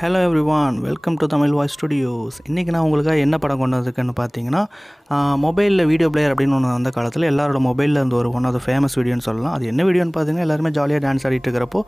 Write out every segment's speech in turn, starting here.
Hello everyone welcome to Tamil voice studios இன்றைக்கி நான் உங்களுக்காக என்ன படம் கொண்டு வந்திருக்கேன்னு பார்த்தீங்கன்னா மொபைலில் வீடியோ பிளேயர் அப்படின்னு ஒன்று வந்த காலத்தில் எல்லாரோட மொபைலில் இருந்த ஒரு ஒன் ஆஃப் த ஃபேமஸ் வீடியோன்னு சொல்லலாம். அது என்ன வீடியோன்னு பார்த்தீங்கன்னா எல்லாருமே ஜாலியாக டான்ஸ் ஆடிட்டு இருக்கிறப்போ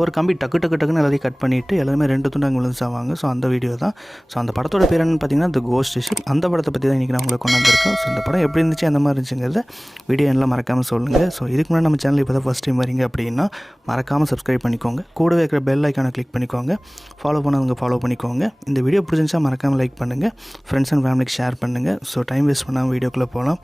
ஒரு கம்பி டக்கு டக்கு டக்குன்னு எல்லாத்தையும் கட் பண்ணிவிட்டு எல்லாருமே ரெண்டு துண்டு அங்கே விழுந்து சாவாங்க. ஸோ அந்த வீடியோ தான். ஸோ அந்த படத்தோட பேர் என்னன்னு பார்த்தீங்கன்னா த கோஸ்ட் ஷிப் அந்த படத்தை பற்றி தான் இன்றைக்கி நான் உங்களுக்கு கொண்டு வந்திருக்கேன் ஸோ இந்த படம் எப்படி இருந்துச்சு அந்த மாதிரி இருந்துச்சுங்கிறத வீடியோ எல்லாம் மறக்காமல் சொல்லுங்கள் ஸோ இதுக்கு முன்னாடி நம்ம சேனல் இப்போ தான் ஃபஸ்ட் டைம் வரீங்க அப்படின்னா மறக்காமல் சப்ஸ்கிரைப் பண்ணிக்கோங்க. கூடவே இருக்கிற பெல் ஐக்கானை கிளிக் பண்ணிக்கோங்க. ஃபாலோ பண்ணவங்க ஃபாலோ பண்ணிக்கோங்க. இந்த வீடியோ பிடிச்சிருந்துச்சா மறக்காமல் லைக் பண்ணுங்கள் ஃப்ரெண்ட்ஸ் அண்ட் ஃபேமிலிக்கு ஷேர் பண்ணுங்கள் ஸோ டைம் வேஸ்ட் பண்ணாமல் வீடியோக்குள்ளே போகலாம்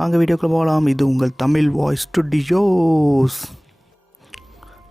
வாங்க வீடியோக்குள்ளே போகலாம் இது உங்கள் தமிழ் வாய்ஸ் ஸ்டுடியோஸ்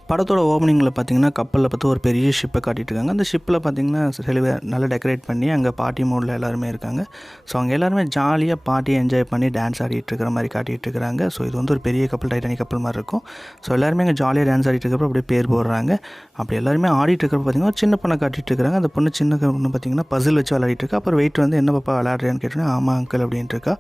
படத்தோட ஓப்பனிங்கில் பார்த்தீங்கன்னா கப்பலில் பார்த்து ஒரு பெரிய ஷிப்பை காட்டிட்டு இருக்காங்க அந்த ஷிப்பில் பார்த்தீங்கன்னா சில நல்லா டெக்கரேட் பண்ணி அங்கே பார்ட்டி மோடில் எல்லாருமே இருக்காங்க. ஸோ அவங்க எல்லாருமே ஜாலியாக பார்ட்டி என்ஜாய் பண்ணி டான்ஸ் ஆடிட்டு இருக்கிற மாதிரி காட்டிகிட்டு இருக்கிறாங்க ஸோ இது வந்து ஒரு பெரிய கப்பல் டைட்டானிக் கப்பல் மாதிரி இருக்கும். ஸோ எல்லாருமே அங்கே ஜாலியாக டான்ஸ் ஆடிட்டு இருக்கிறப்ப அப்படியே பேர் போடுறாங்க. அப்படி எல்லாருமே ஆடிட்டு இருக்கிறப்ப பார்த்தீங்கன்னா ஒரு சின்ன பொண்ணை காட்டிட்டு இருக்கிறாங்க அந்த பொண்ணு சின்ன பொண்ணு பார்த்தீங்கன்னா பசில் வச்சு விளையாடிட்டு இருக்கா அப்புறம் வெயிட் வந்து என்ன பாப்பா விளையாடுறேன்னு கேட்டோன்னே ஆமாம் அங்கிள் அப்படின்ட்டு இருக்கா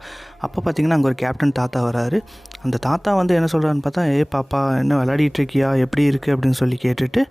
அப்போ பார்த்தீங்கன்னா அங்கே ஒரு கேப்டன் தாத்தா வராரு. அந்த தாத்தா வந்து என்ன சொல்கிறான்னு பார்த்தா ஏ பாப்பா என்ன விளையாடிட்டு இருக்கியா எப்படி இருக்குது அப்படின்னு சொல்லி கேட்டுட்டு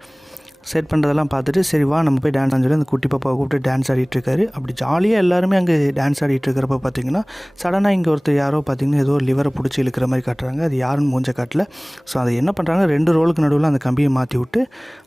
செட் பண்ணுறதெல்லாம் பார்த்துட்டு சரி வா நம்ம போய் டான்ஸ் சொல்லி அந்த குட்டி பாப்பாவை கூப்பிட்டு டான்ஸ் ஆடிட்டுருக்காரு அப்படி ஜாலியாக எல்லாருமே அங்கே டான்ஸ் ஆடிட்டுருக்கிறப்ப பார்த்தீங்கன்னா சடனாக இங்கே ஒருத்தர் யாரோ பார்த்தீங்கன்னா ஏதோ ஒரு லிவரை பிடிச்சி இழுக்கிற மாதிரி காட்டுறாங்க. அது யாருன்னு மூஞ்ச காட்டல. ஸோ அதை என்ன பண்ணுறாங்க ரெண்டு ரோலுக்கு நடுவில் அந்த கம்பியை மாற்றி விட்டு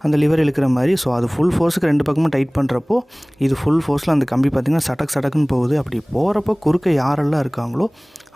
அந்த லிவர் இழுக்கிற மாதிரி ஸோ அது ஃபுல் ஃபோர்ஸுக்கு ரெண்டு பக்கமும் டைட் பண்ணுறப்போ இது ஃபுல் ஃபோர்ஸில் அந்த கம்பி பார்த்திங்கன்னா சடக் சடக்குன்னு போகுது. அப்படி போகிறப்போ குறுக்க யாரெல்லாம் இருக்காங்களோ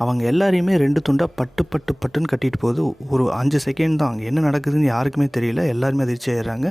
அவங்க எல்லாரையுமே ரெண்டு துண்டாக பட்டு பட்டு பட்டுன்னு கட்டிட்டு போகுது. ஒரு அஞ்சு செகண்ட் தான். அங்கே என்ன நடக்குதுன்னு யாருக்குமே தெரியல. எல்லாருமே அதிர்ச்சி ஆயிடுறாங்க.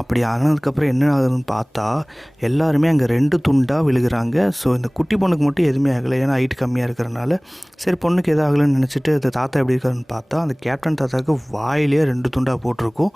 அப்படி ஆனதுக்கப்புறம் என்ன ஆகுதுன்னு பார்த்தா எல்லாருமே அங்கே ரெண்டு துண்டாக விழுகிறாங்க. ஸோ இந்த குட்டி பொண்ணுக்கு மட்டும் எதுவுமே ஆகலை. ஏன்னா ஹைட் கம்மியாக இருக்கிறனால. சரி பொண்ணுக்கு எதுவும் ஆகலைன்னு நினச்சிட்டு அந்த தாத்தா எப்படி இருக்காருன்னு பார்த்தா அந்த கேப்டன் தாத்தாவுக்கு வாயிலே ரெண்டு துண்டாக போட்டிருக்கும்.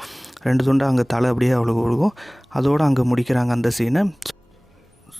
ரெண்டு துண்டாக அங்கே தலை அப்படியே அவ்வளோ விழுகும் அதோடு அங்கே முடிக்கிறாங்க அந்த சீனை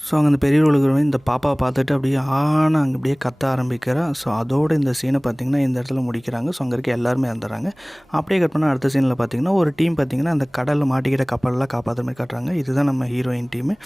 ஸோ அங்கே அந்த பெரியவர்களுக்கு இந்த பாப்பாவை பார்த்துட்டு அப்படியே ஆனால் அங்கே அப்படியே கத்த ஆரம்பிக்கிறா. ஸோ அதோட இந்த சீனை பார்த்திங்கன்னா இந்த இடத்துல முடிக்கிறாங்க. ஸோ அங்கே இருக்க எல்லாருமே வந்துடுறாங்க அப்படியே கட் பண்ணால் அடுத்த சீனில் பார்த்திங்கன்னா ஒரு டீம் பார்த்திங்கன்னா அந்த கடலில் மாட்டிக்கிட்ட கப்பலெல்லாம் காப்பாற்றுற மாதிரி காட்டுறாங்க. இதுதான் நம்ம ஹீரோயின் டீமு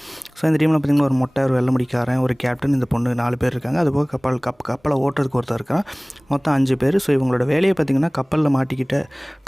ஸோ இந்த டீமில் பார்த்திங்கன்னா ஒரு மொட்டை ஒரு வெள்ளை முடிக்காரன் ஒரு கேப்டன் இந்த பொண்ணு நாலு பேர் இருக்காங்க. அதுபோக கப்பல் கப் கப்பலை ஓட்டுறதுக்கு ஒருத்தர் இருக்கான். மொத்தம் அஞ்சு பேர். ஸோ இவங்களோட வேலையை பார்த்திங்கன்னா கப்பலில் மாட்டிக்கிட்ட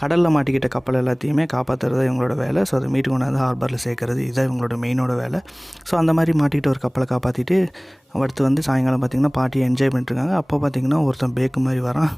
கடலில் மாட்டிக்கிட்ட கப்பல் எல்லாத்தையுமே காப்பாற்றுறது இவங்களோட வேலை. ஸோ அதை மீட்டு கொண்டாந்து ஹார்பரில் சேர்க்குறது இதுதான் இவங்களோட மெயினோட வேலை. ஸோ அந்த மாதிரி மாட்டிக்கிட்டு ஒரு கப்பலை காப்பாற்றிட்டு அடுத்து வந்து சாயங்காலம் பார்த்திங்கன்னா பாட்டியை என்ஜாய் பண்ணிட்டுருக்காங்க. அப்போ பார்த்திங்கன்னா ஒருத்தன் பேக்கு மாதிரி வரான்.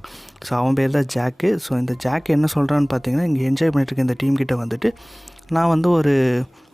ஸோ அவன் பேர் தான் ஜாக்கு ஸோ இந்த ஜாக் என்ன சொல்கிறான்னு பார்த்தீங்கன்னா இங்கே என்ஜாய் பண்ணிட்டுருக்க இந்த டீம் கிட்டே வந்துட்டு நான் வந்து ஒரு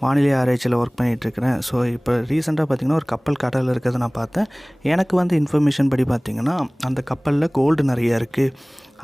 வானிலை ஆராய்ச்சியில் ஒர்க் பண்ணிகிட்ருக்கிறேன் ஸோ இப்போ ரீசெண்டாக பார்த்திங்கன்னா ஒரு கப்பல் கடலில் இருக்கிறத நான் பார்த்தேன். எனக்கு வந்து இன்ஃபர்மேஷன் படி பார்த்திங்கன்னா அந்த கப்பலில் கோல்டு நிறையா இருக்குது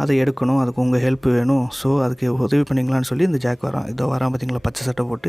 அதை எடுக்கணும் அதுக்கு உங்கள் ஹெல்ப் வேணும். ஸோ அதுக்கு உதவி பண்ணிங்களான்னு சொல்லி இந்த ஜாக் வரான். இதோ வரான் பார்த்தீங்களா பச்சை சட்டை போட்டு.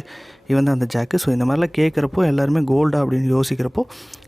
இவன் தான் அந்த ஜாக்கு ஸோ இந்த மாதிரிலாம் கேட்குறப்போ எல்லாருமே கோல்டா அப்படின்னு யோசிக்கிறப்போ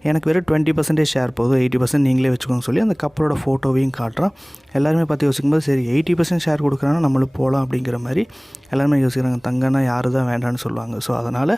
எனக்கு வெறும் டுவெண்ட்டி பர்சன்டேஜ் ஷேர் போதும். எயிட்டி பர்சன்ட் நீங்களே வச்சுக்கோங்க சொல்லி அந்த கப்பலோட ஃபோட்டோவையும் காட்டுறான். எல்லாருமே பார்த்து யோசிக்கும்போது சரி எயிட்டி பர்சன்ட் ஷேர் கொடுக்குறாங்கன்னா நம்மளும் போகலாம் அப்படிங்கிற மாதிரி எல்லாருமே யோசிக்கிறாங்க. தங்கன்னா யாரு தான் வேண்டான்னு சொல்லுவாங்க ஸோ அதனால்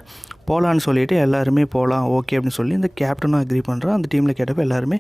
போகலான்னு சொல்லிவிட்டு எல்லாருமே போகலாம் ஓகே அப்படின்னு சொல்லி இந்த கேப்டனும் அக்ரி பண்ணுறான் அந்த டீமில் கேட்டப்போ எல்லாருமே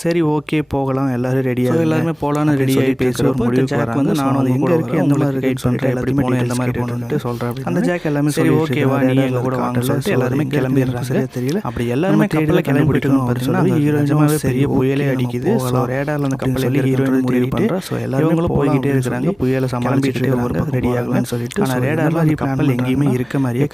சரி ஓகே போகலாம். எல்லாரும் ரெடியாக எல்லாருமே போகலான்னு ரெடி ஆகி பேசுகிற ஒரு முடிவுக்கு வராங்க. வந்து நான் வந்து எங்கே இருக்கு எந்த மாதிரி கைட் பண்ணுறேன் எப்படி போகணும் எந்த மாதிரி போகணுன்ட்டு சொல்கிறேன் அந்த ஜாக் எல்லாமே சரி ஓகேவா நீ எங்கள் கூட வாங்க சொல்லிட்டு எல்லாருமே கிளம்பிடுறாங்க சரியா தெரியல. அப்படி எல்லாருமே கப்பலில் கிளம்பி போயிட்டு பார்த்தீங்கன்னா ஹீரோயினமாக பெரிய புயலே அடிக்குது. ஸோ ரேடாரில் அந்த கப்பல் சொல்லி ஹீரோயின் முடிவு பண்ணுறா ஸோ எல்லாரும் போய்கிட்டே இருக்கிறாங்க. புயலை சமாளிச்சுட்டு ஒரு ரெடி ஆகலாம்னு சொல்லிட்டு ஆனால் ரேடாரில் கப்பல் எங்கேயுமே இருக்க மாதிரியே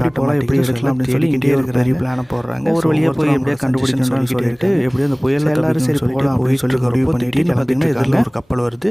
காட்டலாம் எப்படி இருக்கலாம் அப்படின்னு சொல்லிக்கிட்டே இருக்கிற பிளானை போடுறாங்க ஒரு வழியாக போய் எப்படியா கண்டுபிடிக்கணும்னு சொல்லிட்டு எப்படியும் அந்த புயல் எல்லாரும் சரி போகலாம் போய் சொல்லி முடிவு பண்ணிட்டு பார்த்தீங்கன்னா இதில் ஒரு கப்பல் வருது.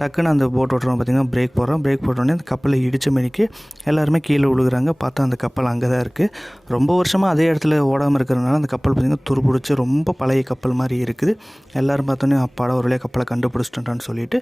டக்குன்னு அந்த போட் ஓட்டுறோம் பார்த்தீங்கன்னா பிரேக் போடுறோம் பிரேக் போட்டோடனே அந்த கப்பலை இடித்த மணிக்கு எல்லாருமே கீழே விழுகுறாங்க. பார்த்தா அந்த கப்பல் அங்கே தான் இருக்குது ரொம்ப வருஷமாக அதே இடத்துல ஓடாமல் இருக்கிறதுனால அந்த கப்பல் பார்த்திங்கன்னா துருப்பிடிச்சி ரொம்ப பழைய கப்பல் மாதிரி இருக்குது. எல்லோரும் பார்த்தோன்னே அப்பாடா ஒரு கப்பலை கண்டுபிடிச்சிட்டோன்னு சொல்லிட்டு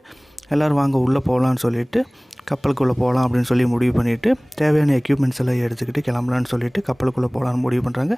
எல்லோரும் வாங்க உள்ளே போகலான்னு சொல்லிட்டு கப்பலுக்குள்ளே போகலாம் அப்படின்னு சொல்லி முடிவு பண்ணிவிட்டு தேவையான எக்யூப்மெண்ட்ஸ் எல்லாம் எடுத்துக்கிட்டு கிளம்பலான்னு சொல்லிட்டு கப்பலுக்குள்ளே போகலான்னு முடிவு பண்ணுறாங்க.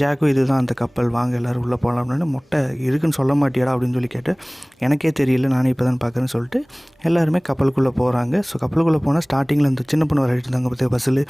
ஜாக்கும் இதுதான் அந்த கப்பல் வாங்க எல்லோரும் உள்ளே போகலாம் அப்படின்னு மொட்டை இருக்குன்னு சொல்ல மாட்டியாடா அப்படின்னு சொல்லி கேட்டு எனக்கே தெரியல நானே இப்போ தான் பார்க்குறேன்னு சொல்லிட்டு எல்லாருமே கப்பலுக்குள்ளே போகிறாங்க. ஸோ கப்பலுக்குள்ளே போனால் ஸ்டார்டிங்கில் இந்த சின்ன பொண்ணு விளையாடிட்டு இருந்தாங்க பார்த்தியா பஸ்ஸில்.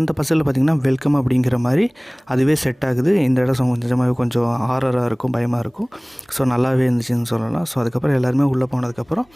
அந்த பஸ்ஸில் பார்த்திங்கன்னா வெல்கம் அப்படிங்கிற மாதிரி அதுவே செட் ஆகுது. இந்த இடம் கொஞ்சமாகவே கொஞ்சம் ஹாரராக இருக்கும் பயமாக இருக்கும். ஸோ நல்லாவே இருந்துச்சுன்னு சொல்லலாம். ஸோ அதுக்கப்புறம் எல்லாருமே உள்ளே போனதுக்கப்புறம்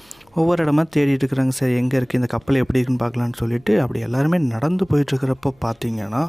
ஒவ்வொரு இடமா தேடிட்டு இருக்கிறாங்க. சரி எங்கே இருக்குது இந்த கப்பல் எப்படி இருக்குன்னு பார்க்கலான்னு சொல்லிட்டு அப்படி எல்லாருமே நடந்து போயிட்டுருக்கிறப்போ பார்த்தீங்கன்னா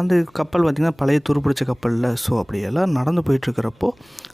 அந்த கப்பல் பார்த்திங்கன்னா பழைய துருப்பிடிச்ச கப்பலில். ஸோ அப்படியெல்லாம் நடந்து போயிட்டுருக்கிறப்போ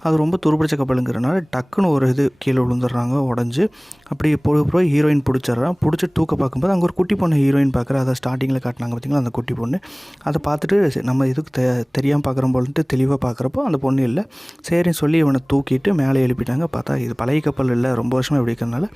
அது ரொம்ப துருப்பிடிச்ச கப்பலுங்கிறனால டக்குன்னு ஒரு இது கீழே விழுந்துடுறாங்க உடஞ்சி. அப்படி போய் போய் ஹீரோயின் பிடிச்சிட்றான். பிடிச்சி தூக்க பார்க்கும்போது அங்கே ஒரு குட்டி பொண்ணு ஹீரோயின் பார்க்குற அதை ஸ்டார்டிங்கில் காட்டினாங்க பார்த்திங்களா அந்த குட்டி பொண்ணு. அதை பார்த்துட்டு நம்ம இதுக்கு தெ தெரியாமல் பார்க்குறோம் போலன்ட்டு தெளிவாக பார்க்குறப்போ அந்த பொண்ணு இல்லை. சரின்னு சொல்லி இவனை தூக்கிட்டு மேலே எழுப்பிட்டாங்க. பார்த்தா இது பழைய கப்பல் இல்லை ரொம்ப வருஷமாக எப்படி இருக்கிறதுனால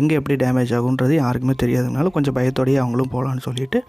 எங்கே எப்படி டேமேஜ் ஆகுன்றது யாருக்குமே தெரியாததுனால கொஞ்சம் பயத்தோடயே அவங்களும் போகலான்னு சொல்லிட்டு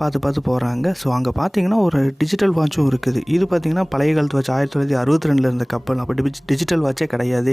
பார்த்து பார்த்து போகிறாங்க ஸோ அங்கே பார்த்தீங்கன்னா ஒரு டிஜிட்டல் வாட்சும் இருக்குது. இது பார்த்தீங்கன்னா பழைய காலத்து வாட்ச் ஆயிரத்தி தொள்ளாயிரத்தி அறுபத்தி ரெண்டில் இருந்த கப்பல் அப்போ டிஜி டிஜிட்டல் வாட்சே கிடையாது.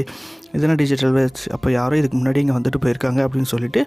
இதெல்லாம் டிஜிட்டல் வாட்ச் அப்போ யாரோ இதுக்கு முன்னாடி இங்கே வந்துட்டு போயிருக்காங்க அப்படின்னு சொல்லிட்டு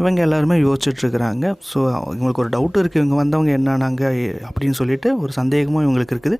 இவங்க எல்லாருமே யோசிச்சுட்ருக்குறாங்க ஸோ இவங்களுக்கு ஒரு டவுட் இருக்குது இவங்க வந்தவங்க என்னன்னாங்க அப்படின்னு சொல்லிட்டு ஒரு சந்தேகமும் இவங்களுக்கு இருக்குது.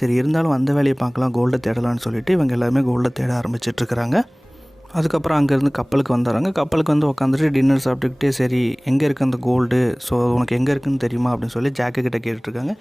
சரி இருந்தாலும் அந்த வேலையை பார்க்கலாம். கோல்டை தேடலாம்னு சொல்லிட்டு இவங்க எல்லாருமே கோல்டை தேட ஆரம்பிச்சிட்ருக்குறாங்க அதுக்கப்புறம் அங்கேருந்து கப்பலுக்கு வந்துடுறாங்க. கப்பலுக்கு வந்து உட்காந்துட்டு டின்னர் சாப்பிட்டுக்கிட்டே சரி எங்கே இருக்குது அந்த கோல்டு ஸோ உனக்கு எங்கே இருக்குன்னு தெரியுமா? அப்படின்னு சொல்லி ஜாக்கு கிட்ட கேட்டுட்ருக்காங்க.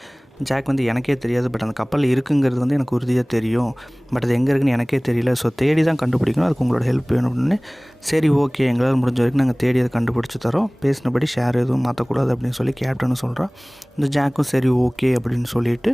ஜாக் வந்து எனக்கே தெரியாது பட் அந்த கப்பல் இருக்குங்கிறது வந்து எனக்கு உறுதியாக தெரியும். பட் அது எங்கே இருக்குன்னு எனக்கே தெரியல. ஸோ தேடி தான் கண்டுபிடிக்கணும். அதுக்கு உங்களோட ஹெல்ப் வேணும் அப்படின்னு சரி ஓகே எங்களால் முடிஞ்ச வரைக்கும் நாங்கள் தேடி அதை கண்டுபிடிச்சி தரோம். பேசினபடி ஷேர் எதுவும் மாற்றக்கூடாது அப்படின்னு சொல்லி கேப்டனும் சொல்கிறான் இந்த ஜாக்கும் சரி ஓகே அப்படின்னு சொல்லிட்டு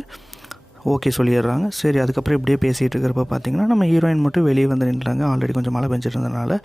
ஓகே சொல்லிடுறாங்க. சரி அதுக்கப்புறம் இப்படியே பேசிகிட்டு இருக்கிறப்ப பார்த்தீங்கன்னா நம்ம ஹீரோயின் மட்டும் வெளியே வந்து நின்றாங்க. ஆல்ரெடி கொஞ்சம் மழை பெஞ்சிட்டு இருந்தனால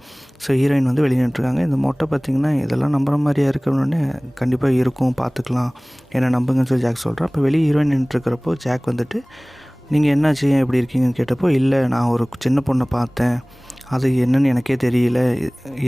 ஸோ ஹீரோயின் வந்து வெளியே நின்றுருக்காங்க. இந்த மொட்டை பார்த்தீங்கன்னா இதெல்லாம் நம்புற மாதிரியா இருக்கணும்னு கண்டிப்பாக இருக்கும். பார்த்துக்கலாம். என்ன நம்புங்கன்னு சொல்லி ஜாக் சொல்கிறேன் அப்போ வெளியே ஹீரோயின் நின்றுருக்கிறப்போ ஜாக் வந்துட்டு நீங்கள் என்னாச்சு? ஏன் இப்படி இருக்கீங்கன்னு கேட்டப்போ இல்லை நான் ஒரு சின்ன பொண்ணை பார்த்தேன். அது என்னன்னு எனக்கே தெரியல.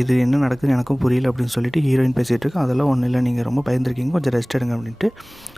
இது என்ன நடக்குதுன்னு எனக்கும் புரியல அப்படின்னு சொல்லிட்டு ஹீரோயின் பேசிகிட்டு இருக்கோம் அதெல்லாம் ஒன்றும் இல்லை. நீங்கள் ரொம்ப பயந்துருக்கீங்க. கொஞ்சம் ரெஸ்ட் எடுங்க அப்படின்ட்டு.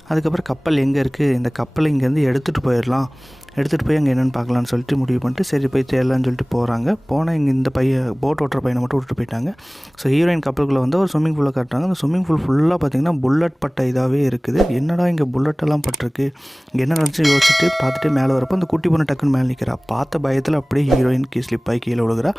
அதுக்கப்புறம் கப்பல் எங்கே இருக்குது இந்த கப்பலை இங்கேருந்து எடுத்துகிட்டு போயிடலாம். எடுத்துகிட்டு போய் அங்கே என்னென்னு பார்க்கலான்னு சொல்லிட்டு முடிவு பண்ணிட்டு சரி போய் தேடலான்னு சொல்லிட்டு போகிறாங்க போனால் இங்கே இந்த பையன் போட் ஓட்டுற பையனை மட்டும் விட்டுட்டு போயிட்டாங்க. ஸோ ஹீரோயின் கப்பலுக்குள்ளே வந்து ஒரு ஸ்விம்மிங் பூலை காட்டுறாங்க. அந்த ஸ்விம்மிங் பூல் ஃபுல்லாக பார்த்தீங்கன்னா புல்லட் பட்ட இதாகவே இருக்குது. என்னடா இங்கே புல்லட்டெல்லாம் பட்டிருக்கு? இங்கே என்ன நடந்துச்சு யோசிச்சுட்டு பார்த்துட்டு மேலே வரப்போ அந்த குட்டி பொண்ணு டக்குன்னு மேலே நிற்கிறா பார்த்த பயத்தில் அப்படியே ஹீரோயின் கீ ஸ்லிப் ஆகி கீழே விழுகிறா.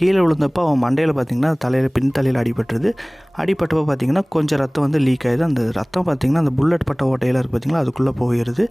கீழே விழுந்தப்போ அவன் மண்டையில் பார்த்தீங்கன்னா தலையில் பின் தலையில் அடிபட்டுருது. அடிபட்டப்போ பார்த்தீங்கன்னா கொஞ்சம் ரத்தம் வந்து லீக் ஆகிடுது அந்த ரத்தம் பார்த்தீங்கன்னா அந்த புல்லட் பட்ட ஓட்டையில் இருக்குது பார்த்தீங்களா அதுக்குள்ளே போயிடுது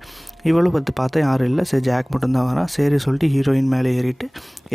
இவ்வளோ பார்த்து பார்த்தா யாரும் இல்லை. சரி ஜாக் மட்டும்தான் வரான் சரி சொல்லிட்டு ஹீரோயின் மேலே ஏறிட்டு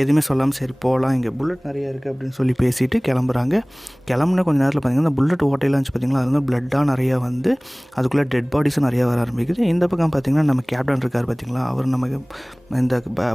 எதுவுமே சொல்லாமல் சரி போகலாம் இங்கே புல்லட் நிறைய இருக்குது அப்படின்னு சொல்லி பேசிட்டு கிளம்புறாங்க. கிளம்புனா கொஞ்ச நேரத்தில் பார்த்தீங்கன்னா அந்த புல்லட் ஓட்டையெல்லாம் இருந்துச்சு பார்த்தீங்களா அது வந்து பிளட்டாக நிறையா வந்து அதுக்குள்ளே டெட் பாடிஸும் நிறையா வர ஆரம்பிக்குது. இந்த பக்கம் பார்த்திங்கன்னா நம்ம கேப்டன் இருக்கார் பார்த்தீங்களா அவர் நமக்கு இந்த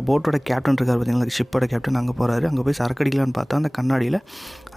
போட்டோட கேப்டன் இருக்கார் பார்த்தீங்களா ஷிப்போட கேப்டன் அங்கே போகிறாரு அங்கே போய் சரக்கடிக்கலான்னு பார்த்தா அந்த கண்ணாடியில்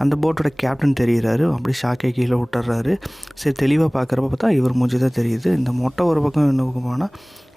அந்த போட்டோட கேப்டன் தெரிகிறாரு அப்படியே ஷாக்கே கீழே விட்டுறாரு. சரி தெளிவாக பார்க்குறப்ப பார்த்தா இவர் மூஞ்சி தான் தெரியுது. இந்த மொட்டை ஒரு பக்கம் என்ன பக்கம் போனால்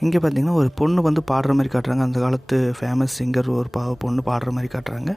இங்கே பார்த்தீங்கன்னா ஒரு பொண்ணு வந்து பாடுற மாதிரி காட்டுறாங்க. அந்த காலத்து ஃபேமஸ் சிங்கர் ஒரு பா பொண்ணு பாடுற மாதிரி காட்டுறாங்க.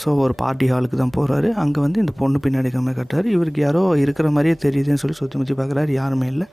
ஸோ ஒரு பார்ட்டி ஹாலுக்கு தான் போகிறாரு அங்கே வந்து இந்த பொண்ணு பின்னாடி மாதிரி காட்டுறாரு. இவருக்கு யாரோ இருக்கிற மாதிரியே தெரியுதுன்னு சொல்லி சுற்றி முற்றி பார்க்குறாரு. யாருமே இல்லை.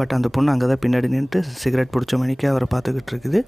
பட் அந்த பொண்ணு அங்கே தான் பின்னாடி நின்றுட்டு சிகரெட் பிடிச்ச மணிக்கே அவரை பார்த்துக்கிட்டு இருக்குது.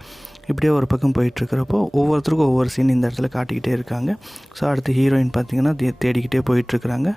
இப்படியே ஒரு பக்கம் போயிட்டுருக்கிறப்போ ஒவ்வொருத்தருக்கும் ஒவ்வொரு சீன் இந்த இடத்துல காட்டிக்கிட்டே இருக்காங்க. ஸோ அடுத்து ஹீரோயின் பார்த்தீங்கன்னா தேடிக்கிட்டே போயிட்டுருக்குறாங்க.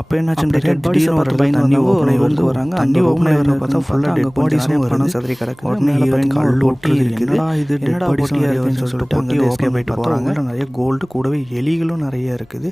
அப்போ என்னாச்சுன்னு தெரியல. திடீர்னு ஒரு பையன் தண்ணி ஓப்பன் ஆகி வந்து வராங்க. தண்ணி ஓப்பன் ஆகி பார்த்தா ஃபுல்லாக டெட் பாடிஸும் பணம் சதுரி கிடக்கு உடனே ஹீரோயின் கல் ஒட்டி இருக்குது. இது டெட் பாடிஸும் இருக்குன்னு சொல்லிட்டு பொட்டி ஓகே போயிட்டு போகிறாங்க நிறைய கோல்டு கூடவே எலிகளும் நிறைய இருக்குது.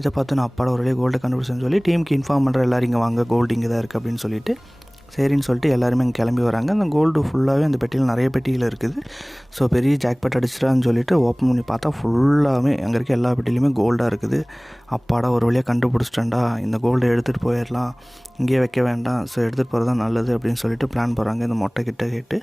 இதை பார்த்து நான் அப்பாட ஒரு கோல்டு கண்டுபிடிச்சேன்னு சொல்லி டீமுக்கு இன்ஃபார்ம் பண்ணுற எல்லாரும் இங்கே வாங்க. கோல்டு இங்கே தான் இருக்குது அப்படின்னு சொல்லிட்டு சரின்னு சொல்லிட்டு எல்லாருமே அங்கே கிளம்பி வராங்க. அந்த கோல்டு ஃபுல்லாகவே அந்த பெட்டியில் நிறைய பெட்டியில் இருக்குது. ஸோ பெரிய ஜாக்பாட் அடிச்சிடான்னு சொல்லிட்டு ஓப்பன் பண்ணி பார்த்தா ஃபுல்லாகவே அங்கே இருக்க எல்லா பெட்டிலையுமே கோல்டாக இருக்குது. அப்பாடா ஒரு வழியாக கண்டுபிடிச்சிட்டேன்டா இந்த கோல்டை எடுத்துகிட்டு போயிடலாம் இங்கேயே வைக்க வேண்டாம் ஸோ எடுத்துகிட்டு போகிறது தான் நல்லது அப்படின்னு சொல்லிட்டு பிளான் போகிறாங்க இந்த மொட்டை கிட்ட கேட்டு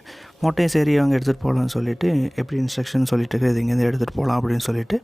மொட்டையை சரி அவங்க எடுத்துகிட்டு போகலான்னு சொல்லிட்டு எப்படி இன்ஸ்ட்ரக்ஷன் சொல்லிட்டு இருக்குது இது இங்கேருந்து எடுத்துகிட்டு போகலாம் அப்படின்னு சொல்லிட்டு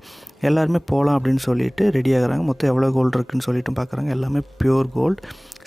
எல்லாருமே போகலாம் அப்படின்னு சொல்லிட்டு ரெடி ஆகுறாங்க. மொத்தம் எவ்வளோ கோல்டு இருக்குன்னு சொல்லிட்டு பார்க்குறாங்க. எல்லாமே பியூர் கோல்டு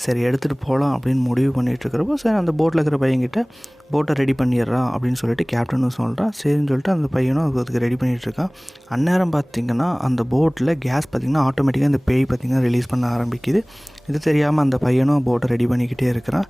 சரி எடுத்துகிட்டு போகலாம் அப்படின்னு முடிவு பண்ணிகிட்டு இருக்கிறப்போ சரி அந்த போட்டில் இருக்கிற பையன்கிட்ட போட்டை ரெடி பண்ணிடுறான் அப்படின்னு சொல்லிட்டு கேப்டனும் சொல்கிறான் சரின்னு சொல்லிட்டு அந்த பையனும் அதுக்கு ரெடி பண்ணிகிட்டு இருக்கான். அந்நேரம் பார்த்திங்கன்னா அந்த போட்டில் கேஸ் பார்த்திங்கன்னா ஆட்டோமேட்டிக்காக அந்த பேய் பார்த்திங்கன்னா ரிலீஸ் பண்ண ஆரம்பிக்குது. இது தெரியாமல் அந்த பையனும் போட்டை ரெடி பண்ணிக்கிட்டே இருக்கிறான்.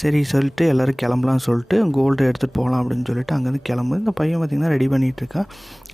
சரி சொல்லிட்டு எல்லோரும் கிளம்பலாம்னு சொல்லிட்டு கோல்டு எடுத்துகிட்டு போகலாம் அப்படின்னு சொல்லிட்டு அங்கேருந்து கிளம்பு இந்த பையன் பார்த்திங்கன்னா ரெடி பண்ணிகிட்டு இருக்கான்.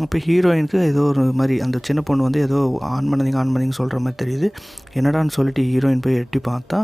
அப்போ ஹீரோயினுக்கு ஏதோ ஒரு மாதிரி அந்த சின்ன பொண்ணு வந்து ஏதோ ஆன் பண்ணதிங்க ஆன் பண்ணிங்க சொல்கிற மாதிரி தெரியுது. என்னடான்னு சொல்லிட்டு ஹீரோயின் போய் எட்டி பார்த்தா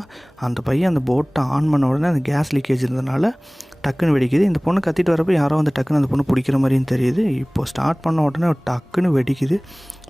அந்த பையன் அந்த போட்டை ஆன் பண்ண உடனே அந்த கேஸ் லீக்கேஜ் இருந்தனால டக்குன்னு வெடிக்குது. இந்த பொண்ணு கத்திட்டு வரப்போ யாரோ வந்து டக்குன்னு அந்த பொண்ணு பிடிக்கிற மாதிரியும் தெரியுது. இப்போ ஸ்டார்ட் பண்ண உடனே டக்குன்னு வெடிக்குது.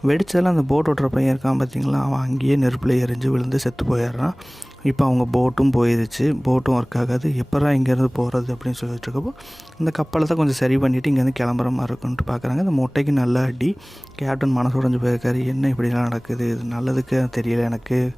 வெடிச்சதில் அந்த போட் ஓட்டுற பையன் இருக்கான் பார்த்தீங்களா அவன் அங்கேயே நெருப்பில் எரிஞ்சு விழுந்து செத்து போயிடுறான். இப்போ அவங்க போட்டும் போயிடுச்சு போட்டும் ஒர்க் ஆகாது. எப்படா இங்கேருந்து போகிறது அப்படின்னு சொல்லிட்டு இருக்கப்போ இந்த கப்பலை தான் கொஞ்சம் சரி பண்ணிவிட்டு இங்கேருந்து கிளம்புற மாதிரி இருக்குன்ட்டு பார்க்குறாங்க இந்த மொட்டைக்கு நல்லா அடி. கேப்டன் மனசு உடைஞ்சு போயிருக்காரு. என்ன இப்படிலாம் நடக்குது? இது நல்லதுக்கு தெரியல எனக்கு.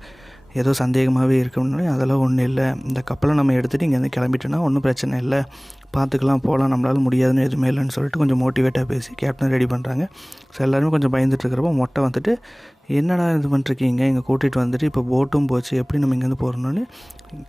ஏதோ சந்தேகமாகவே இருக்கணும்னு அதெல்லாம் ஒன்றும் இல்லை. இந்த கப்பலை நம்ம எடுத்துகிட்டு இங்கேருந்து கிளம்பிட்டோன்னா ஒன்றும் பிரச்சனை இல்லை. பார்த்துக்கலாம் போகலாம் நம்மளால் முடியாதுன்னு எதுவுமே இல்லைன்னு சொல்லிட்டு கொஞ்சம் மோட்டிவேட்டாக பேசி கேப்டன் ரெடி பண்ணுறாங்க ஸோ எல்லாருமே கொஞ்சம் பயந்துட்டுருக்கிறப்போ மொட்டை வந்துட்டு என்னடா இது பண்ணிருக்கீங்க இங்கே கூட்டிகிட்டு வந்துட்டு இப்போ போட்டும் போச்சு. எப்படி நம்ம இங்கேருந்து போகிறோன்னு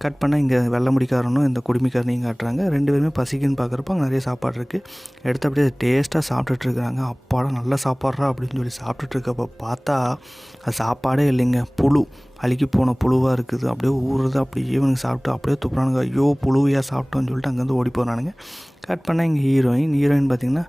கட் பண்ணால் இங்கே வெள்ளை முடிக்காரனும் இந்த குடிமிக்காரனையும் காட்டுறாங்க. ரெண்டு பேருமே பசிக்குன்னு பார்க்குறப்போ அங்கே நிறைய சாப்பாடு இருக்குது எடுத்து அப்படியே டேஸ்ட்டாக சாப்பிட்டுட்ருக்குறாங்க அப்பாடா நல்லா சாப்பாடுறா அப்படின்னு சொல்லி சாப்பிட்டுட்டு இருக்கப்போ பார்த்தா அது சாப்பாடே இல்லைங்க. புழு. அழுகி போன புழுவாக இருக்குது. அப்படியே ஊறுறது அப்படியே இவனுக்கு சாப்பிட்டு அப்படியே துப்புறானுங்க. ஐயோ புழுவையாக சாப்பிட்டோன்னு சொல்லிட்டு அங்கேருந்து ஓடி போகிறானுங்க கட் பண்ணால் இங்கே ஹீரோயின் ஹீரோயின் பார்த்தீங்கன்னா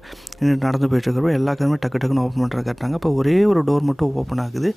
நடந்து போயிட்டுருக்கிறப்ப எல்லா கதவுமே டக்கு டக்குன்னு ஓப்பன் பண்ணுற கட்டுறாங்க. அப்போ ஒரே ஒரு டோர் மட்டும் ஓப்பன் ஆகுது.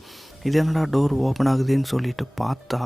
இது என்னடா டோர் ஓப்பன் ஆகுதுன்னு சொல்லிட்டு பார்த்தா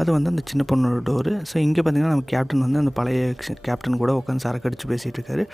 அது வந்து அந்த சின்ன பொண்ணோட டோரு ஸோ இங்கே பார்த்தீங்கன்னா நம்ம கேப்டன் வந்து அந்த பழைய கேப்டன் கூட உட்காந்து சரக்கு அடித்து பேசிகிட்டு இருக்காரு.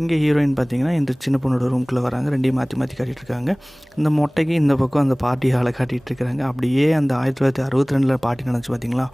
இங்கே ஹீரோயின் பார்த்தீங்கன்னா இந்த சின்ன பொண்ணோட ரூம்குள்ளே வராங்க. ரெண்டையும் மாற்றி மாற்றி காட்டிகிட்டு இருக்காங்க. இந்த மொட்டைக்கு இந்த பக்கம் அந்த பார்ட்டி ஹாலை காட்டிகிட்டு இருக்காங்க. அப்படியே அந்த ஆயிரத்தி தொள்ளாயிரத்தி அறுபத்தி ரெண்டில் பார்ட்டி நடந்துச்சு பார்த்தீங்களா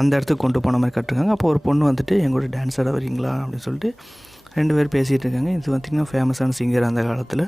அந்த இடத்துக்கு கொண்டு போன மாதிரி காட்டிருக்காங்க. அப்போ ஒரு பொண்ணு வந்துட்டு எங்களோட டான்ஸ் ஆட வரீங்களா அப்படின்னு சொல்லிட்டு ரெண்டு பேர் பேசிகிட்டு இருக்காங்க இது பார்த்திங்கன்னா ஃபேமஸான சிங்கர் அந்த காலத்தில்.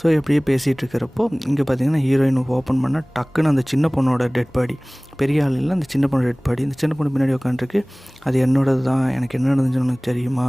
ஸோ எப்படியே பேசிகிட்டு இருக்கிறப்போ இங்கே பார்த்தீங்கன்னா ஹீரோயின் ஓப்பன் பண்ணால் டக்குன்னு அந்த சின்ன பொண்ணோட டெட் பாடி பெரிய ஆள் இல்லை அந்த சின்ன பொண்ணு டெட் பாடி இந்த சின்ன பொண்ணு பின்னாடி உட்காந்துருக்கு அது என்னோடது தான் எனக்கு என்ன நடந்துச்சுன்னு உனக்கு தெரியுமா?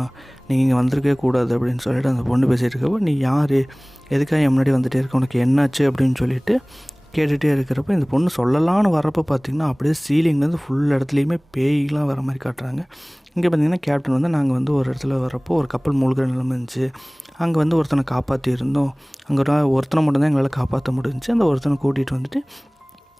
நீங்கள் இங்கே வந்திருக்கவே கூடாது அப்படின்னு சொல்லிட்டு அந்த பொண்ணு பேசிகிட்டு இருக்கப்போ நீ யார்? எதுக்காக என் முன்னாடி வந்துட்டே இருக்க? உனக்கு என்னாச்சு அப்படின்னு சொல்லிட்டு கேட்டுகிட்டே இருக்கிறப்ப இந்த பொண்ணு சொல்லலான்னு வரப்போ பார்த்தீங்கன்னா அப்படியே சீலிங்லேருந்து ஃபுல் இடத்துலையுமே பேய்லாம் வர மாதிரி காட்டுறாங்க. இங்கே பார்த்தீங்கன்னா கேப்டன் வந்து நாங்கள் வந்து ஒரு இடத்துல வரப்போ ஒரு கப்பல் மூழ்கிற நிலைமை இருந்துச்சு. அங்கே வந்து ஒருத்தனை காப்பாற்றி இருந்தோம் அங்கே ஒருத்தனை மட்டும்தான் எங்களால் காப்பாற்ற முடிஞ்சுச்சு. அந்த ஒருத்தனை கூட்டிகிட்டு வந்துட்டு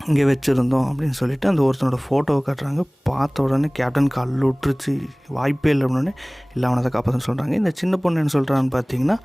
இங்கே வச்சுருந்தோம் அப்படின்னு சொல்லிட்டு அந்த ஒருத்தனோட ஃபோட்டோவை காட்டுறாங்க. பார்த்த உடனே கேப்டன் கல் விட்டுருச்சு வாய்ப்பே இல்லை அப்படின்னே இல்லை அவனை தான் காப்பாற்றுன்னு சொல்கிறாங்க இந்த சின்ன பொண்ணு என்ன சொல்கிறான்னு பார்த்தீங்கன்னா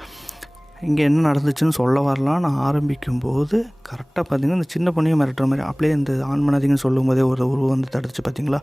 இங்கே என்ன நடந்துச்சுன்னு சொல்ல வரலான்னு ஆரம்பிக்கும்போது கரெக்டாக பார்த்தீங்கன்னா இந்த சின்ன பொண்ணையும் மிரட்டுற மாதிரி அப்படியே இந்த ஆண் சொல்லும் போதே ஒரு உருவம் வந்து தடுச்சு பார்த்தீங்களா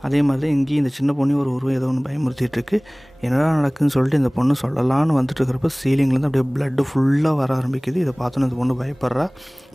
அதே மாதிரி இங்கேயும் இந்த சின்ன பொண்ணையும் ஒரு உருவம் ஏதோ ஒன்று பயமுறுத்திட்டு இருக்கு. என்னடா நடக்குதுன்னு சொல்லிட்டு இந்த பொண்ணு சொல்லலான்னு வந்துட்டு இருக்கிறப்ப சீலிங்லேருந்து அப்படியே பிளட்டு ஃபுல்லாக வர ஆரம்பிக்குது. இதை பார்த்தோன்னு இந்த பொண்ணு பயப்படுறா.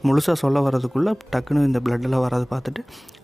முழுசாக சொல்ல வர்றதுக்குள்ளே டக்குன்னு இந்த பிளட்டெல்லாம் வராது பார்த்துட்டு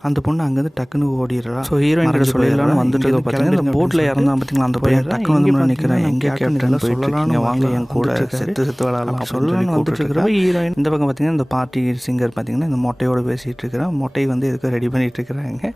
அந்த பொண்ணு அங்கேருந்து டக்குன்னு ஓடிடுறா. ஸோ ஹீரோயின் கிட்ட சொல்லலாம்னு வந்துட்டு பார்த்தீங்கன்னா இந்த போட்டில் இறந்தா பார்த்தீங்களா அந்த பையன் டக்குன்னு வந்து நிற்கிறேன் எங்கே கேப்டன் சொல்லலாம்னு வாங்க என் கூட செத்து செத்து விளாடலாம் சொல்லலாம்னு வந்துட்டு இருக்கிறப்ப ஹீரோயின் இந்த பக்கம் பார்த்தீங்கன்னா இந்த பார்ட்டி சிங்கர் பார்த்தீங்கன்னா இந்த மொட்டையோட பேசிகிட்டு இருக்கிறேன் மொட்டை வந்து எதுக்கும் ரெடி பண்ணிகிட்டு இருக்கிறாங்க.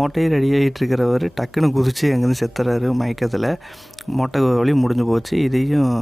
மொட்டை ரெடி ஆகிட்டு இருக்கிறவர் டக்குன்னு குதிச்சு அங்கேருந்து செத்துறாரு மயக்கத்தில். மொட்டை வழி முடிஞ்சு போச்சு. இதையும்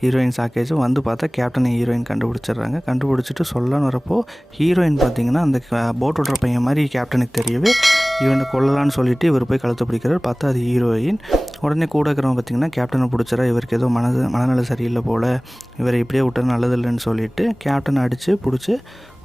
ஹீரோயின் சாக்கேஜ் வந்து பார்த்தா கேப்டனை ஹீரோயின் கண்டுபிடிச்சிடுறாங்க. கண்டுபிடிச்சிட்டு சொல்லலான்னு வரப்போ ஹீரோயின் பார்த்தீங்கன்னா அந்த போட் விட்ற பையன் மாதிரி கேப்டனுக்கு தெரியவே இவனை கொல்லலான்னு சொல்லிட்டு இவர் போய் கழுத்து பிடிக்கிறார். பார்த்தா அது ஹீரோயின் உடனே கூட இருக்கிறவங்க பார்த்தீங்கன்னா கேப்டனை பிடிச்சிடா இவருக்கு ஏதோ மனது மனநிலை சரியில்லை போல். இவரை இப்படியே விட்டது நல்லதில்லைன்னு சொல்லிட்டு கேப்டனை அடித்து பிடிச்சி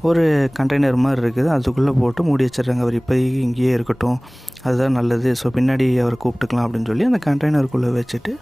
ஒரு கண்டெய்னர் மாதிரி இருக்குது. அதுக்குள்ளே போட்டு மூடி வச்சிடுறாங்க அவர். இப்போதைக்கு இங்கேயே இருக்கட்டும். அதுதான் நல்லது. ஸோ பின்னாடி அவரை கூப்பிட்டுக்கலாம் அப்படின்னு சொல்லி அந்த கண்டெய்னருக்குள்ளே வச்சுட்டு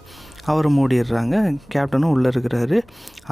அவரை மூடிடுறாங்க. கேப்டனும் உள்ளே இருக்கிறாரு.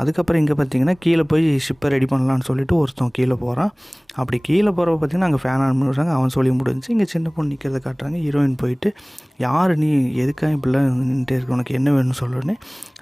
அதுக்கப்புறம் இங்கே பார்த்தீங்கன்னா கீழே போய் ஷிப்பை ரெடி பண்ணலான்னு சொல்லிட்டு ஒருத்தன் கீழே போகிறான் அப்படி கீழே போகிறப்ப பார்த்தீங்கன்னா அங்கே ஃபேன் ஆன் பண்ணிடுறாங்க அவன் சொல்லி முடிஞ்சு இங்கே சின்ன பொண்ணு நிற்கிறத காட்டுறாங்க. ஹீரோயின் போயிட்டு யார் நீ? எதுக்காக இப்படிலாம் நின்றுட்டே இருக்க? உனக்கு என்ன வேணும்னு சொல்லணுன்னு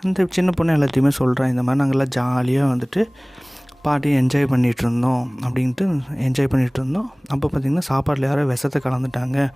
அந்த சின்ன பொண்ணு எல்லாத்தையுமே சொல்கிறான் இந்த மாதிரி நாங்கள்லாம் ஜாலியாக வந்துட்டு பாட்டி என்ஜாய் பண்ணிகிட்டு இருந்தோம் அப்படின்ட்டு என்ஜாய் பண்ணிகிட்டு இருந்தோம் அப்போ பார்த்திங்கன்னா சாப்பாட்டில் யாரோ விஷத்தை கலந்துட்டாங்க.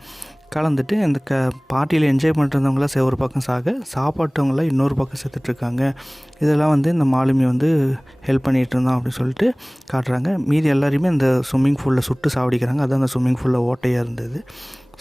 கலந்துட்டு இந்த க பார்ட்டியில் என்ஜாய் பண்ணிட்டு சே- ஒரு பக்கம் சாக சாப்பாட்டவங்களாம் இன்னொரு பக்கம் செத்துட்ருக்காங்க இதெல்லாம் வந்து இந்த மாலுமி வந்து ஹெல்ப் பண்ணிகிட்டு இருந்தோம் அப்படின்னு சொல்லிட்டு காட்டுறாங்க. மீதி எல்லாரையுமே அந்த ஸ்விம்மிங் ஃபூலில் சுட்டு சாவடிக்கிறாங்க. அதுதான் அந்த ஸ்விம்மிங் ஃபூலில் ஓட்டையாக இருந்தது.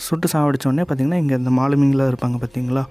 சுட்டு சாவடித்தோடனே பார்த்திங்கன்னா இங்கே இந்த மாலுமிங்களாக இருப்பாங்க பார்த்தீங்களா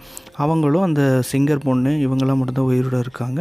அவங்களும் அந்த சிங்கர் பொண்ணு இவங்கெல்லாம் மட்டும்தான் உயிரோட இருக்காங்க.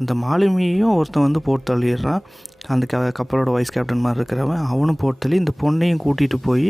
அந்த மாலுமியையும் ஒருத்தன் வந்து போட்டு தள்ளிடுறான். அந்த க கப்பலோட வைஸ் கேப்டன் மாதிரி இருக்கிறவன் அவனும் போட்டு தள்ளி இந்த பொண்ணையும் கூட்டிகிட்டு போய்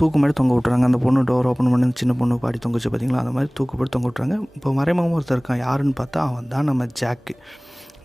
தூக்கு மாதிரி தொங்க விட்றாங்க அந்த பொண்ணு டோர் ஓப்பன் பண்ணி சின்ன பொண்ணு பாடி தொங்குச்சு பார்த்தீங்களா அந்த மாதிரி தூக்கு போட்டு தொங்க விட்றாங்க இப்போ மறைமுகமாக ஒருத்தர் இருக்கான். யாருன்னு பார்த்தா அவன் தான் நம்ம ஜாக்கு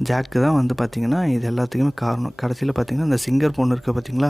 ஜாக்கு தான் வந்து பார்த்திங்கன்னா இது எல்லாத்துக்குமே காரணம். கடைசியில் பார்த்திங்கன்னா அந்த சிங்கர் பொண்ணு இருக்க பார்த்திங்களா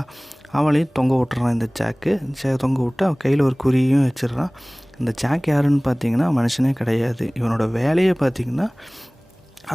அவளையும் தொங்க விட்டுறான் இந்த ஜாக்கு. தொங்க விட்டு அவன் கையில் ஒரு குறியும் வச்சிடுறான். இந்த ஜாக் யாருன்னு பார்த்தீங்கன்னா மனுஷனே கிடையாது. இவனோட வேலையை பார்த்தீங்கன்னா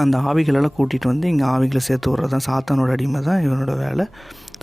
அந்த ஆவிகளெல்லாம் கூட்டிகிட்டு வந்து இங்கே ஆவிகளை சேர்த்து விட்றது தான் சாத்தானோட அடிமை தான் இவனோட வேலை.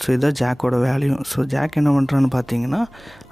ஸோ இதுதான் ஜாக்கோட வேலையும் ஸோ ஜாக் என்ன பண்ணுறான்னு பார்த்தீங்கன்னா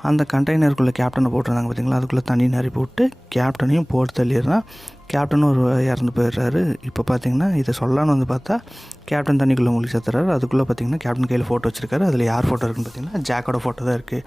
அந்த கண்டெய்னருக்குள்ளே கேப்டனை போட்டிருந்தாங்க பார்த்தீங்களா அதுக்குள்ளே தண்ணி நிரப்பி போட்டு கேப்டனையும் போட்டு தள்ளிடுறான். கேப்டனும் ஒரு இறந்து போயிடுறாரு. இப்போ பார்த்தீங்கன்னா இதை சொல்லலான்னு வந்து பார்த்தா கேப்டன் தண்ணிக்குள்ளே மூழ்கி செத்துறாரு. அதுக்குள்ளே பார்த்தீங்கன்னா கேப்டன் கையில் ஃபோட்டோ வச்சிருக்காரு. அதில் யார் ஃபோட்டோ இருக்குன்னு பார்த்தீங்கன்னா ஜாக்கோட ஃபோட்டோ தான் இருக்குது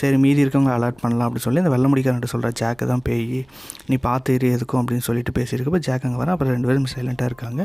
சரி மீதி இருக்கவங்க அலர்ட் பண்ணலாம் அப்படின்னு சொல்லி இந்த வெள்ள முடிக்காரன்ட்டு சொல்கிற ஜாக்கு தான் பேய். நீ பார்த்து இரு எதுக்கும் அப்படின்னு சொல்லிட்டு பேசியிருக்கப்போ ஜாக் அங்கே வரேன். அப்புறம் ரெண்டு பேரும் சைலண்ட்டாக இருக்காங்க.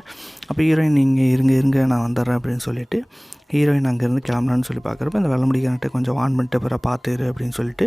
அப்போ ஹீரோயின் நீங்கள் இருங்க இருங்க நான் வந்துடுறேன் அப்படின்னு சொல்லிட்டு ஹீரோயின் அங்கேருந்து கிளம்புறான்னு சொல்லி பார்க்குறப்ப இந்த வெள்ள முடிக்காரன்ட்ட கொஞ்சம் வான் பண்ணிட்டு அப்புறம் பார்த்துரு அப்படின்னு சொல்லிட்டு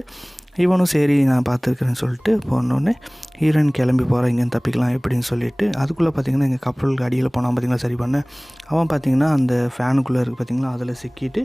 இவனும் சரி நான் பார்த்துருக்குறேன்னு சொல்லிட்டு போனோடனே ஹீரோயின் கிளம்பி போகிறேன் இங்கேருந்து தப்பிக்கலாம் எப்படின்னு சொல்லிட்டு அதுக்குள்ளே பார்த்தீங்கன்னா எங்கள் கப்பலுக்கு அடியில் போனால் பார்த்திங்கன்னா சரி பண்ணேன் அவன் பார்த்தீங்கன்னா அந்த ஃபேனுக்குள்ளே இருக்குது பார்த்திங்கன்னா அதில் சிக்கிட்டு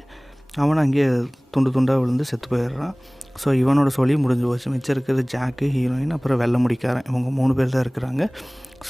அவன் அங்கேயே துண்டு துண்டாக விழுந்து செத்து போயிடுறான். ஸோ இவனோட சொல்லி முடிஞ்சு போச்சு. மிச்சம் இருக்கிறது ஜாக்கு ஹீரோயின் அப்புறம் வெள்ளை முடிக்காரன் இவங்க மூணு பேர் தான் இருக்கிறாங்க.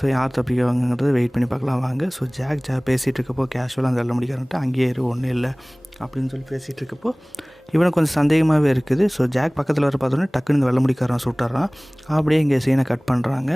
ஸோ யார் தப்பிக்குவாங்கங்கிறத வெயிட் பண்ணி பார்க்கலாம். வாங்க. ஸோ ஜாக் ஜா பேசிகிட்டு இருக்கப்போ கேஷுவலாக அந்த தள்ள முடிக்காரன்ட்டு அங்கேயே இரு ஒன்றும் இல்லை. அப்படின்னு சொல்லி பேசிகிட்டு இருக்கப்போ இவனுக்கு கொஞ்சம் சந்தேகமாகவே இருக்குது. ஸோ ஜாக் பக்கத்தில் வர பார்த்தோன்னே டக்குன்னு இந்த வெள்ள முடிக்காரன் சுட்டுறான். அப்படியே இங்கே சீனை கட் பண்ணுறாங்க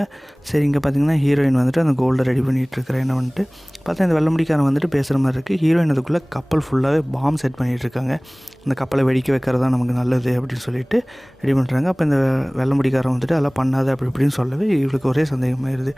சரி இங்கே பார்த்தீங்கன்னா ஹீரோயின் வந்துட்டு அந்த கோல்டை ரெடி பண்ணிகிட்டு இருக்கிறேன் என்ன வந்துட்டு பார்த்தா இந்த வெள்ள முடிக்காரன் வந்துட்டு பேசுகிற மாதிரி இருக்குது ஹீரோயின் அதுக்குள்ளே கப்பல் ஃபுல்லாகவே பாம் செட் பண்ணிகிட்டு இருக்காங்க. இந்த கப்பலை வெடிக்க வைக்கிறது தான் நமக்கு நல்லது அப்படின்னு சொல்லிட்டு ரெடி பண்ணுறாங்க அப்போ இந்த வெள்ள முடிக்காரன் வந்துட்டு அதெல்லாம் பண்ணாத அப்படி இப்படின்னு சொல்லவே இவளுக்கு ஒரே சந்தேகமாயிருது.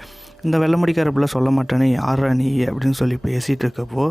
இந்த வெள்ள முடிக்கார இப்படிலாம் சொல்ல மாட்டேனே யாரா நீ? அப்படின்னு சொல்லி பேசிகிட்டு இருக்கப்போ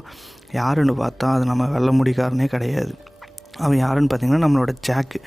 யாருன்னு பார்த்தா அது நம்ம வெள்ள முடிக்காரனே கிடையாது. அவன் யாருன்னு பார்த்தீங்கன்னா நம்மளோட ஜாக்கு.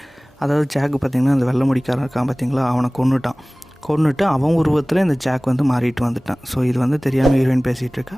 அதாவது ஜாக்கு பார்த்தீங்கன்னா அந்த வெள்ள முடிக்காரன் இருக்கான் பார்த்தீங்களா? அவனை கொன்னுட்டான். கொண்டுட்டு அவன் உருவத்தில் இந்த ஜாக் வந்து மாறிட்டு வந்துட்டான். ஸோ இது வந்து தெரியாமல் ஹீரோயின் பேசிகிட்டு இருக்கா?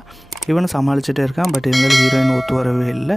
இவனை சமாளிச்சுட்டே இருக்கான். பட் இருந்தாலும் ஹீரோயின் ஒத்து வரவே இல்லை.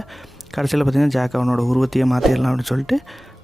கடைசியில் பார்த்தீங்கன்னா ஜாக் அவனோட உருவத்தையே மாற்றிடலாம் அப்படின்னு சொல்லிட்டு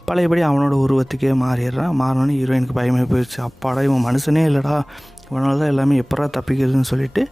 பழையபடி அவனோட உருவத்துக்கே மாறிடுறான். மாறினோடனே ஹீரோயினுக்கு பயமே போயிடுச்சு. அப்பாடா இவன் மனுஷனே இல்லைடா. இவனால தான் எல்லாமே எப்படா தப்பிக்கிறதுன்னு சொல்லிட்டு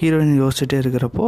ஹீரோயின் யோசிச்சுட்டே இருக்கிறப்போ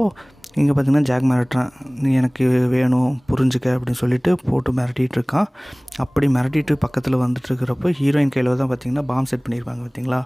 இங்கே பார்த்தீங்கன்னா ஜாக் மிரட்டுறான். நீ எனக்கு வேணும் புரிஞ்சுக்க அப்படின்னு சொல்லிட்டு போட்டு மிரட்டிகிட்டு இருக்கான். அப்படி மிரட்டிட்டு பக்கத்தில் வந்துட்டு இருக்கிறப்போ ஹீரோயின் கையில் தான் பார்த்தீங்கன்னா பாம் செட் பண்ணியிருப்பாங்க பார்த்தீங்களா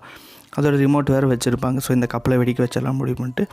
அதோட ரிமோட் வேறு வச்சுருப்பாங்க. ஸோ இந்த கப்பலை வெடிக்க வச்சிடலாம் முடிவு பண்ணிட்டு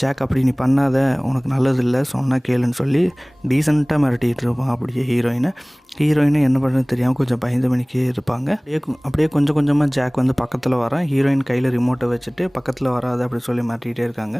ஜாக் அப்படி நீ பண்ணாத. உனக்கு நல்லதில்லை. சொன்னால் கேளுன்னு சொல்லி டீசெண்டாக மிரட்டிகிட்டு இருப்பான் அப்படியே ஹீரோயினை ஹீரோயினை என்ன பண்ணுறது தெரியாமல் கொஞ்சம் பயந்து மணிக்கே இருப்பாங்க. அப்படியே அப்படியே கொஞ்சம் கொஞ்சமாக ஜாக் வந்து பக்கத்தில் வரான். ஹீரோயின் கையில் ரிமோட்டை வச்சுட்டு பக்கத்தில் வராது அப்படி சொல்லி மாட்டிகிட்டே இருக்காங்க.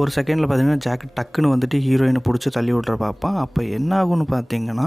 ஒரு செகண்டில் பார்த்தீங்கன்னா ஜாக் டக்குன்னு வந்துட்டு ஹீரோயினை பிடிச்சி தள்ளி விட்ற பார்ப்பான் அப்போ என்ன ஆகும்னு பார்த்தீங்கன்னா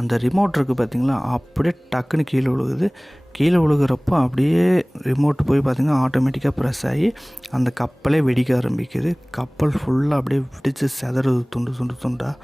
அந்த ரிமோட் இருக்குது பார்த்தீங்களா அப்படியே டக்குன்னு கீழே விழுகுது. கீழே விழுகிறப்போ அப்படியே ரிமோட் போய் பார்த்தீங்கன்னா ஆட்டோமேட்டிக்காக ப்ரெஸ் ஆகி அந்த கப்பலே வெடிக்க ஆரம்பிக்குது. கப்பல் ஃபுல்லாக அப்படியே வெடித்து செதறது. துண்டு துண்டு துண்டாக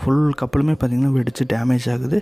ஃபுல் கப்பலுமே பார்த்திங்கன்னா வெடித்து டேமேஜ் ஆகுது.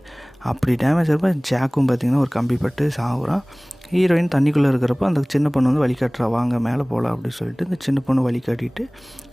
அப்படி டேமேஜ் ஆகிறப்ப ஜாக்கும் பார்த்திங்கன்னா ஒரு கம்பி பட்டு சாகுறான் ஹீரோயின் தண்ணிக்குள்ளே இருக்கிறப்போ அந்த சின்ன பொண்ணு வந்து வழிகாட்டுறா வாங்க மேலே போகலாம் அப்படின்னு சொல்லிட்டு இந்த சின்ன பொண்ணு வழி காட்டிட்டு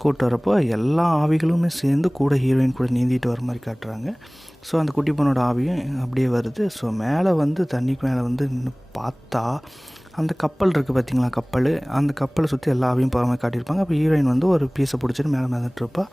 கூப்பிட்டு வரப்போ எல்லா ஆவிகளுமே சேர்ந்து கூட ஹீரோயின் கூட நீந்திட்டு வர மாதிரி காட்டுறாங்க. ஸோ அந்த குட்டி பொண்ணோட ஆவியும் அப்படியே வருது. ஸோ மேலே வந்து தண்ணிக்கு மேலே வந்து நின்று பார்த்தா அந்த கப்பல் இருக்குது பார்த்தீங்களா கப்பல்? அந்த கப்பலை சுற்றி எல்லா ஆவியும் போகிற மாதிரி காட்டியிருப்பாங்க. அப்போ ஹீரோயின் வந்து ஒரு பீஸை பிடிச்சிட்டு மேலே மிதந்துட்டு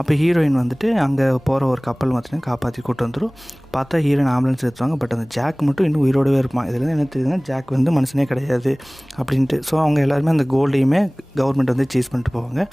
அப்போ ஹீரோயின் வந்துட்டு அங்கே போகிற ஒரு கப்பல் மாற்றினா காப்பாற்றி கூட்டு வந்துடும் பார்த்தா ஹீரோயின் ஆம்புலன்ஸ் எடுத்துவாங்க பட் அந்த ஜாக் மட்டும் இன்னும் உயிரோடவே இருப்பான். இதுலேருந்து என்ன தெரியுதுன்னா ஜாக் வந்து மனுஷனே கிடையாது அப்படின்ட்டு. ஸோ அவங்க எல்லாருமே அந்த கோல்டையுமே கவர்மெண்ட் வந்து சீஸ் பண்ணிட்டு போவாங்க.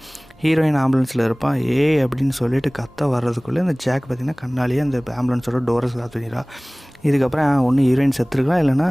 ஹீரோயின் ஆம்புலன்ஸில் இருப்பான் ஏ அப்படின்னு சொல்லிட்டு கத்த வர்றதுக்குள்ளே இந்த ஜாக் பார்த்திங்கன்னா கண்ணாலேயே அந்த ஆம்புலன்ஸோட டோரை சாத்திடுறா இதுக்கப்புறம் ஒன்று ஹீரோயின் செத்துருக்கலாம். இல்லைன்னா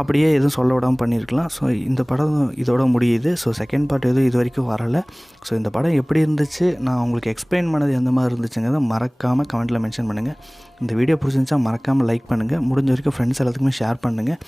அப்படியே எதுவும் சொல்ல விடாமல் பண்ணியிருக்கலாம். ஸோ இந்த படம் இதோட முடியுது. ஸோ செகண்ட் பார்ட் எதுவும் இது வரைக்கும் வரலை. ஸோ இந்த படம் எப்படி இருந்துச்சு? நான் உங்களுக்கு எக்ஸ்பிளைன் பண்ணது எந்த மாதிரி இருந்துச்சுங்கிறத மறக்காமல் கமெண்ட்டில் மென்ஷன் பண்ணுங்கள் இந்த வீடியோ பிடிச்சிருந்துச்சா மறக்காமல் லைக் பண்ணுங்கள் முடிஞ்ச வரைக்கும் ஃப்ரெண்ட்ஸ் எல்லாத்துக்குமே ஷேர் பண்ணுங்கள்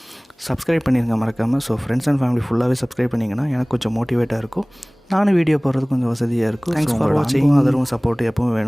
சப்ஸ்கிரைப் பண்ணிடுங்க மறக்காமல் ஸோ ஃப்ரெண்ட்ஸ் அண்ட் ஃபேமிலி ஃபுல்லாகவே சப்ஸ்கிரைப் பண்ணிங்கன்னா எனக்கு கொஞ்சம் மோட்டிவேட்டாக இருக்கும். நானும் வீடியோ போடுறது கொஞ்சம் வசதியாக இருக்கும். தேங்க்ஸ் ஃபார் வாட்சிங் ஆதரவும் சப்போர்ட் எப்பவும் வேணும்.